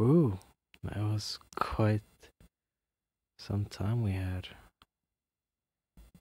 Whew, that was quite some time we had.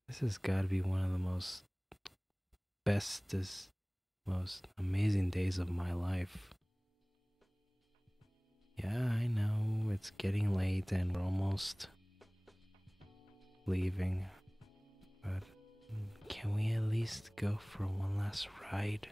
This has got to be one of the most bestest, most amazing days of my life. Yeah, I know it's getting late and we're almost leaving, but can we at least go for one last ride?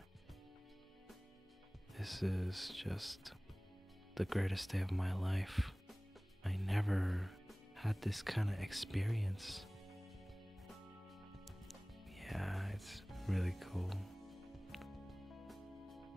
This is just the greatest day of my life. I never had this kind of experience. Yeah, it's really cool.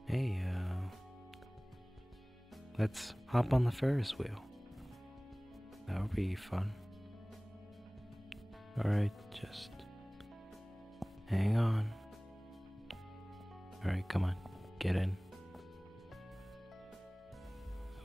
Hey, uh, let's hop on the Ferris wheel. That would be fun. Alright, just hang on. Alright, come on, get in.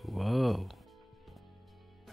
Whoa.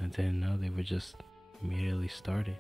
I didn't know they would just immediately started.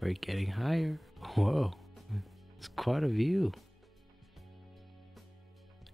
We're getting higher. Whoa. It's quite a view.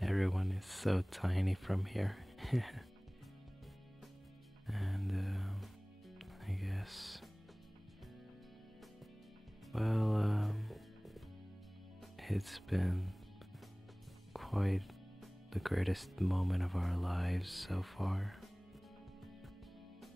Everyone is so tiny from here. and um, I guess. Well, um, it's been quite the greatest moment of our lives so far.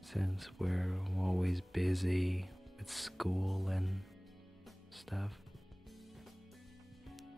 Since we're always busy with school and stuff.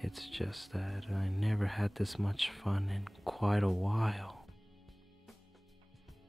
It's just that I never had this much fun in quite a while.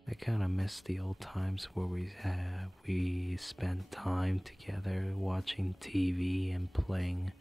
I kind of miss the old times where we have we spent time together watching TV and playing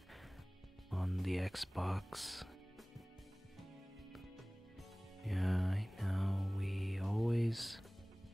on the Xbox yeah, I know we always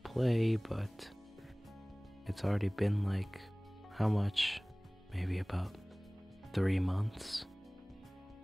play, but it's already been like how much? Maybe about three months.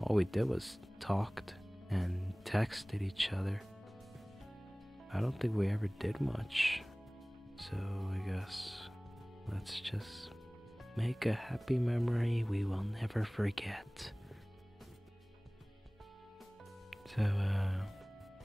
All we did was talked and texted each other. I don't think we ever did much. So I guess let's just make a happy memory we will never forget. So, uh,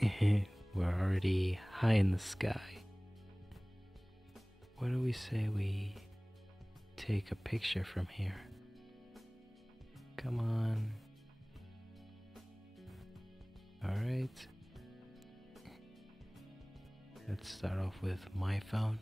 We're already high in the sky. What do we say we take a picture from here? Come on. Alright. Let's start off with my phone.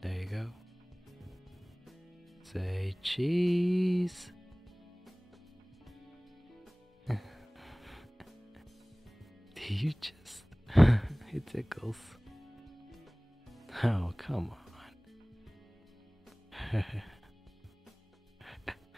There you go. Say cheese. you just. it tickles. Oh, come on.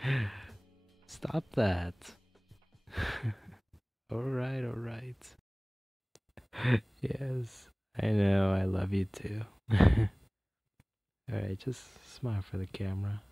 Stop that. alright, alright. yes, I know, I love you too. alright, just smile for the camera.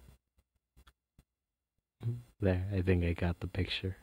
There, I think I got the picture.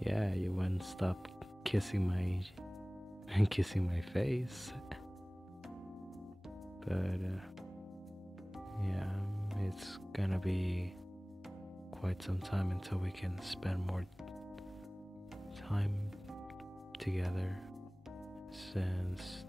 Yeah, you wouldn't stop kissing my and kissing my face. But uh, yeah, it's gonna be quite some time until we can spend more time together since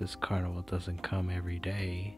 this carnival doesn't come every day.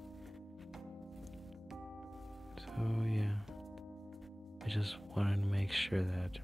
So yeah, I just wanted to make sure that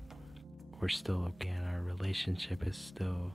we're still okay and our relationship is still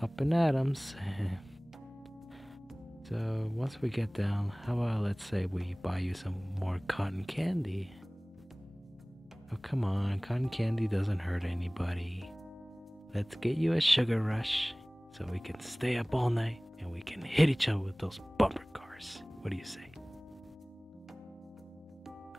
up in atoms. so once we get down, how about let's say we buy you some more cotton candy? Oh, come on, cotton candy doesn't hurt anybody. Let's get you a sugar rush so we can stay up all night and we can hit each other with those bumper cars. What do you say?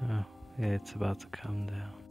Oh, it's about to come down.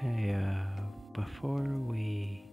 Hey, uh, before we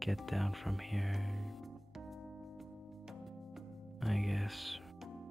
get down from here, I guess,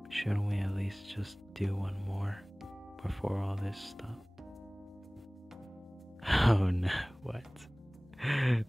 shouldn't we at least just do one more before all this stuff? Oh no, what?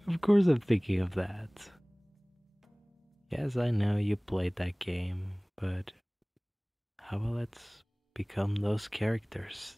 of course I'm thinking of that. Yes, I know you played that game, but how about let's become those characters?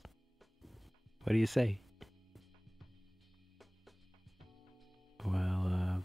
What do you say? Well, uh,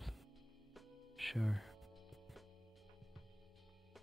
sure.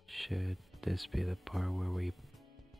Should this be the part where we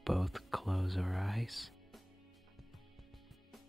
both close our eyes?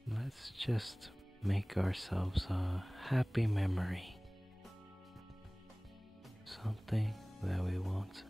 Let's just make ourselves a happy memory. Something that we won't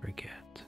forget.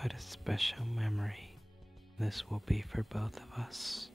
What a special memory this will be for both of us.